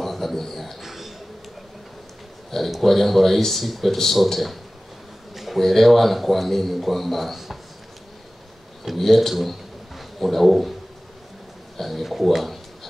hapa duniani. Alikuwa jambo rahisi kwetu sote kuelewa na kuamini kwamba ndugu yetu muda huu amekuwa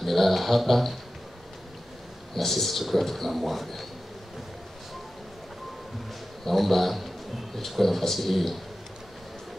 amelala hapa na sisi tukiwa tunamwaga. Naomba nichukue nafasi hii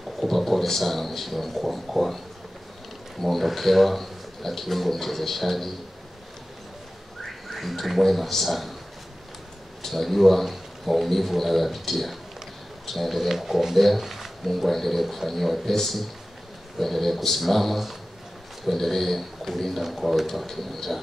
kukupa pole sana Mheshimiwa mkuu wa mkoa, umeondokewa na kiungo mchezeshaji, mtu mwema sana. Tunajua maumivu unayoyapitia, tunaendelea kukuombea. Mungu aendelee kufanyia wepesi, uendelee kusimama, uendelee kulinda mkoa wetu wa Kilimanjaro.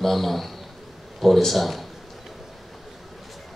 Mama, pole sana,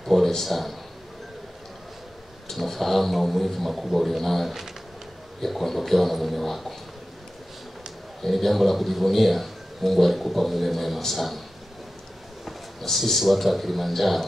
pole sana. Tunafahamu maumivu makubwa ulionayo ya kuondokewa na mume wako. Ni jambo la kujivunia. Mungu alikupa mume mwema sana, na sisi watu wa Kilimanjaro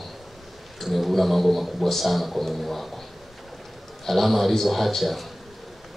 tumevuna mambo makubwa sana kwa mume wako. Alama alizoacha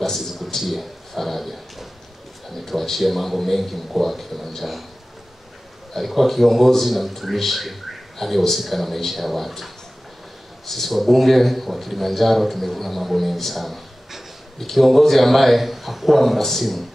basi zikutie faraja. Ametuachia mambo mengi mkoa wa Kilimanjaro. Alikuwa kiongozi na mtumishi aliyehusika na maisha ya watu. Sisi wabunge wa Kilimanjaro tumevuna mambo mengi sana. Ni kiongozi ambaye hakuwa mrasimu,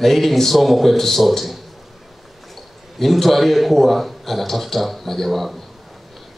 na hili ni somo kwetu sote. Ni mtu aliyekuwa anatafuta majawabu,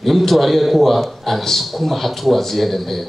ni mtu aliyekuwa anasukuma hatua ziende mbele,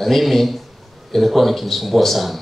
na mimi imekuwa nikimsumbua sana.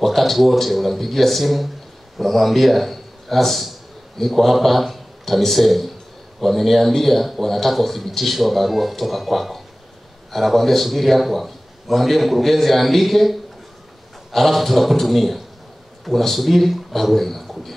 Wakati wote unampigia simu, unamwambia basi, niko hapa tamiseni wameniambia wanataka uthibitisho wa barua kutoka kwako. Anakwambia subiri hapo hapo, mwambie mkurugenzi aandike, alafu tunakutumia. Unasubiri, barua inakuja.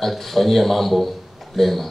atufanyia mambo mema,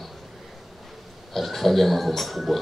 atufanyia mambo makubwa.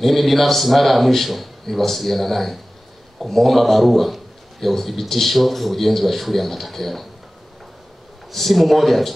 Mimi binafsi mara ya mwisho niliwasiliana naye kumwomba barua ya uthibitisho ya ujenzi wa shule ya Matakero, simu moja tu,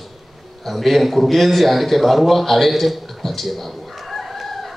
ambie mkurugenzi aandike barua, alete, tupatie barua.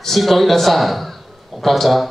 Si kawaida sana kupata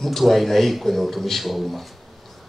mtu wa aina hii kwenye utumishi wa umma.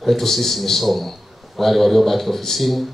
Kwetu sisi ni somo. Wale waliobaki ofisini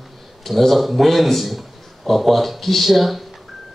tunaweza kumwenzi kwa kuhakikisha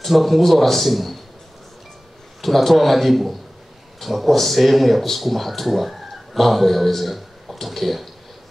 tunapunguza urasimu, tunatoa majibu, tunakuwa sehemu ya kusukuma hatua mambo yaweze kutokea.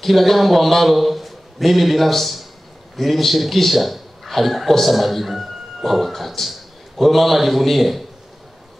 Kila jambo ambalo mimi binafsi nilimshirikisha halikukosa majibu kwa wakati. Kwa hiyo mama, jivunie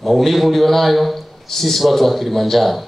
maumivu ulionayo. Sisi watu wa Kilimanjaro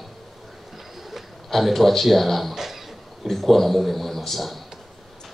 ametuachia alama. Ulikuwa na mume mwema sana.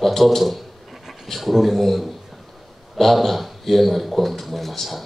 Watoto, mshukuruni Mungu, baba yenu alikuwa mtu mwema sana,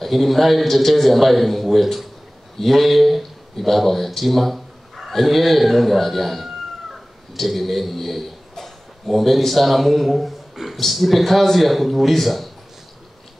lakini mnaye mtetezi ambaye ni Mungu wetu. Yeye ni baba wa yatima, yaani yeye ni mume wa wajane. Mtegemeeni yeye, mwombeni sana Mungu. Msijipe kazi ya kujiuliza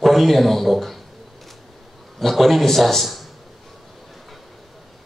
kwa nini anaondoka na kwa nini sasa.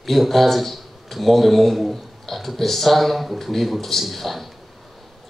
Hiyo kazi tumwombe Mungu atupe sana utulivu, tusiifanye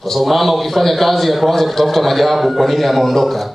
kwa sababu mama, ukifanya kazi ya kuanza kutafuta majawabu kwa nini ameondoka,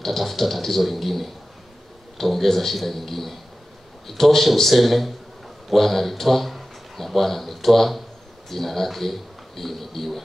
utatafuta tatizo lingine, utaongeza shida nyingine. Itoshe useme Bwana alitwaa na Bwana ametwaa, jina lake lihimidiwe.